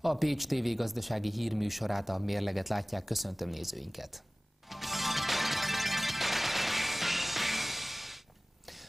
A Pécs TV gazdasági hírműsorát a mérleget látják. Köszöntöm nézőinket!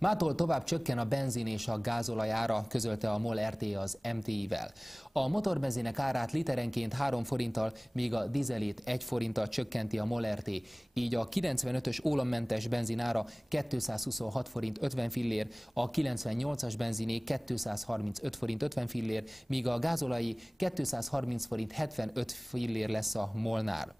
Mától tovább csökken a benzin és a gázolaj ára, közölte a MOL RT az MTI-vel. A motorbenzinek árát literenként 3 forinttal, míg a dizelét 1 forinttal csökkenti a MOL RT. Így a 95-ös ólommentes benzin ára 226 forint 50 fillér, a 98-as benziné 235 forint 50 fillér, míg a gázolai 230 forint 75 fillér lesz a Molnál.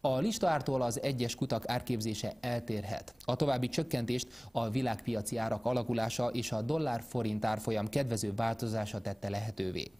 A listaártól az egyes kutak árképzése eltérhet. A további csökkentést a világpiaci árak alakulása és a dollár-forint árfolyam kedvező változása tette lehetővé.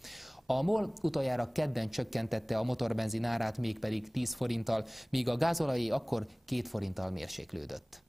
A MOL utoljára kedden csökkentette a motorbenzin árát mégpedig 10 forinttal, míg a gázolai akkor 2 forinttal mérséklődött.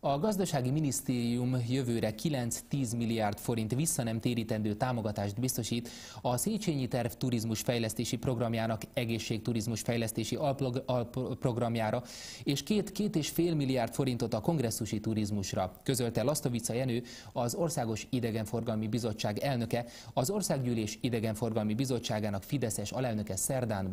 A gazdasági minisztérium jövőre 9-10 milliárd forint visszanem térítendő támogatást biztosít a Széchenyi Terv turizmus fejlesztési programjának egészségturizmus fejlesztési alprogramjára, és két-két és fél milliárd forintot a kongresszusi turizmusra, közölte Lasztovica Jenő, az Országos Idegenforgalmi Bizottság elnöke, az Országgyűlés Idegenforgalmi Bizottságának Fideszes alelnöke szerdán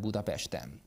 Budapesten.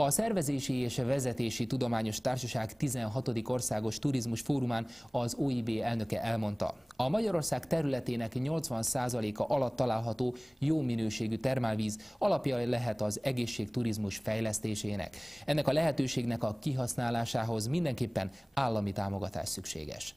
A Szervezési és Vezetési Tudományos Társaság 16. Országos Turizmus Fórumán az OIB elnöke elmondta. A Magyarország területének 80%-a alatt található jó minőségű termálvíz alapja lehet az egészségturizmus fejlesztésének. Ennek a lehetőségnek a kihasználásához mindenképpen állami támogatás szükséges.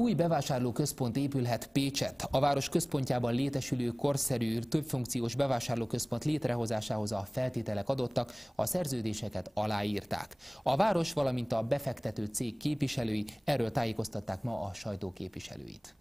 Új bevásárlóközpont épülhet Pécset. A város központjában létesülő korszerű, többfunkciós bevásárlóközpont létrehozásához a feltételek adottak, a szerződéseket aláírták. A város, valamint a befektető cég képviselői erről tájékoztatták ma a sajtó képviselőit.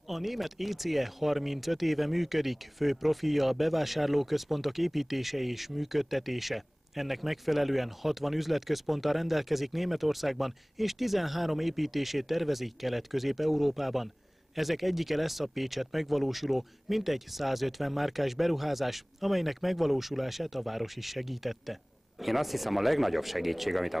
A német ECE 35 éve működik, fő profilja a bevásárlóközpontok építése és működtetése. Ennek megfelelően 60 üzletközponttal rendelkezik Németországban, és 13 építését tervezik Kelet-Közép-Európában. Ezek egyike lesz a Pécset megvalósuló, mintegy 150 márkás beruházás, amelynek megvalósulását a város is segítette. Én azt hiszem a legnagyobb segítség, amit a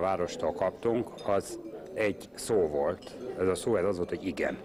várostól kaptunk, az egy szó volt. Ez a szó ez az volt, hogy igen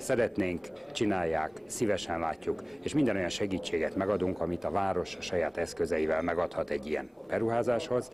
szeretnénk, csinálják, szívesen látjuk, és minden olyan segítséget megadunk, amit a város a saját eszközeivel megadhat egy ilyen beruházáshoz.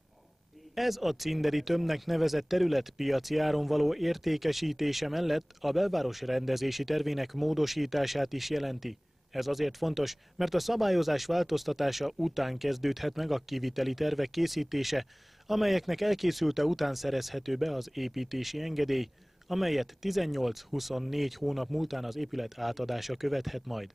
Ez a Cinderi tömnek nevezett terület piaci áron való értékesítése mellett a belváros rendezési tervének módosítását is jelenti. Ez azért fontos, mert a szabályozás változtatása után kezdődhet meg a kiviteli tervek készítése, amelyeknek elkészülte után szerezhető be az építési engedély, amelyet 18-24 hónap múltán az épület átadása követhet majd.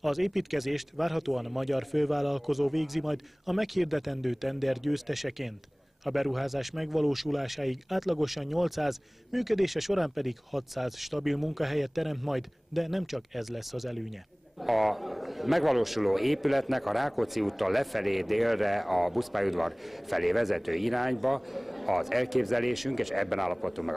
Az építkezést várhatóan magyar fővállalkozó végzi majd a meghirdetendő tender győzteseként. A beruházás megvalósulásáig átlagosan 800, működése során pedig 600 stabil munkahelyet teremt majd, de nem csak ez lesz az előnye. A megvalósuló épületnek a Rákóczi úttal lefelé délre a buszpályaudvar felé vezető irányba az elképzelésünk, és ebben állapodtunk meg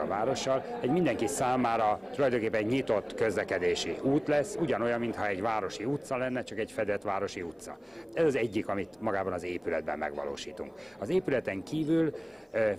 a várossal, egy mindenki számára tulajdonképpen egy nyitott közlekedési út lesz, ugyanolyan, mintha egy városi utca lenne, csak egy fedett városi utca. Ez az egyik, amit magában az épületben megvalósítunk. Az épületen kívül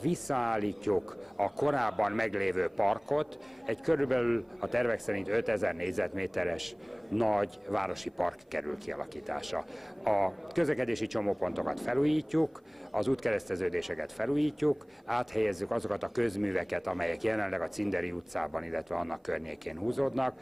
visszaállítjuk a korábban meglévő parkot, egy körülbelül a tervek szerint 5000 négyzetméteres nagy városi park kerül kialakítása. A közlekedési csomópontokat felújítjuk, az útkereszteződéseket felújítjuk, áthelyezzük azokat a közműveket, amelyek jelenleg a Cinderi utcában, illetve annak környékén húzódnak.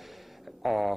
A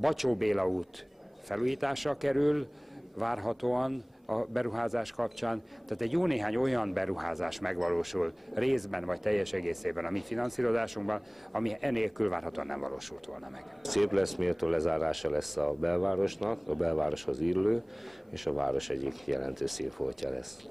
Bacsó Béla út felújítása kerül várhatóan, a beruházás kapcsán. Tehát egy jó néhány olyan beruházás megvalósul részben vagy teljes egészében a mi finanszírozásunkban, ami enélkül várhatóan nem valósult volna meg. Szép lesz, méltó lezárása lesz a belvárosnak, a belvároshoz illő, és a város egyik jelentős szívfoltja lesz.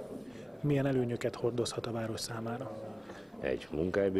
Milyen előnyöket hordozhat a város számára? Egy munkahely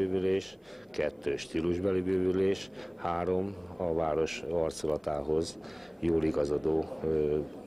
kettő stílusbeli bővülés, három a város arculatához jól igazodó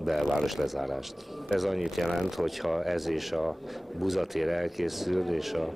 belváros lezárást. Ez annyit jelent, hogyha ez és a buzatér elkészül, és a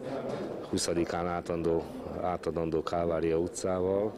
20-án átadandó, átadandó Kávária utcával,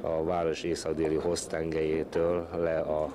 a város észadéli hoztengelyétől le a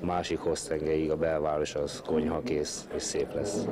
másik hoztengeig a belváros az konyha kész és szép lesz.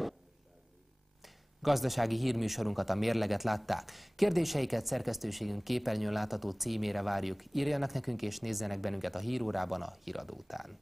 Gazdasági hírműsorunkat a mérleget látták. Kérdéseiket szerkesztőségünk képernyőn látható címére várjuk. Írjanak nekünk és nézzenek bennünket a hírórában a híradó után.